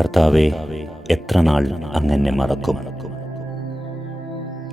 കർത്താവെ എത്ര നാൾ അങ്ങനെ മറക്കും?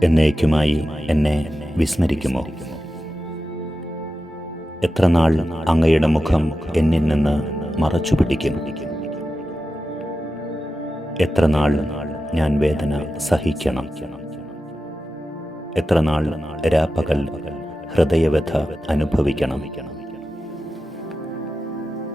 എന്നേക്കുമായി എന്നെ വിസ്മരിക്കുമോ? എത്ര നാൾ അങ്ങയുടെ മുഖം എന്നിൽ നിന്ന് മറച്ചു പിടിക്കും? എത്ര നാൾ ഞാൻ വേദന സഹിക്കണം? എത്ര നാൾ രാപ്പകൽ ഹൃദയവ്യഥ അനുഭവിക്കണം?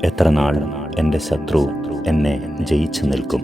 എത്ര നാൾ എന്റെ ശത്രു എന്നെ ജയിച്ചു നിൽക്കും?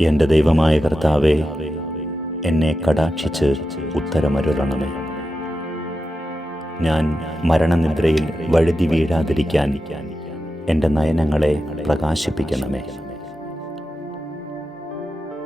എന്റെ ദൈവമായ കർത്താവെ എന്നെ കടാക്ഷിച്ച് ഉത്തരമരുളണമേ. ഞാൻ മരണനിദ്രയിൽ വഴുതി വീഴാതിരിക്കാൻ എന്റെ നയനങ്ങളെ പ്രകാശിപ്പിക്കണമേ.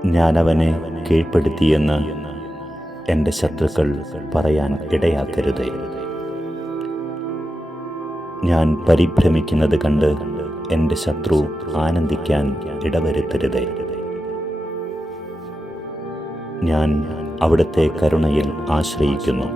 ഞാൻ അവനെ കീഴ്പ്പെടുത്തിയെന്ന് എന്റെ ശത്രുക്കൾ പറയാൻ ഇടയാക്കരുതേ. ഞാൻ പരിഭ്രമിക്കുന്നത് കണ്ട് എന്റെ ശത്രു ആനന്ദിക്കാൻ ഇടവരുത്തരുതേ. ഞാൻ അവിടുത്തെ കരുണയിൽ ആശ്രയിക്കുന്നു.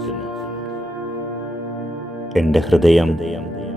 എന്റെ ഹൃദയം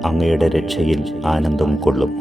അങ്ങയുടെ രക്ഷയിൽ ആനന്ദം കൊള്ളും.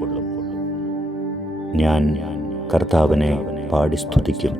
ഞാൻ കർത്താവിനെ പാടി സ്തുതിക്കും.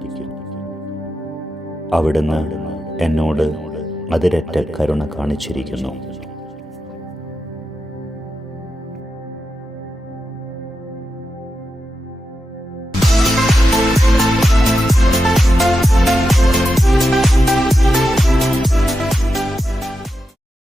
അവിടുന്ന് എന്നോട് അതിരറ്റ കരുണ കാണിച്ചിരിക്കുന്നു.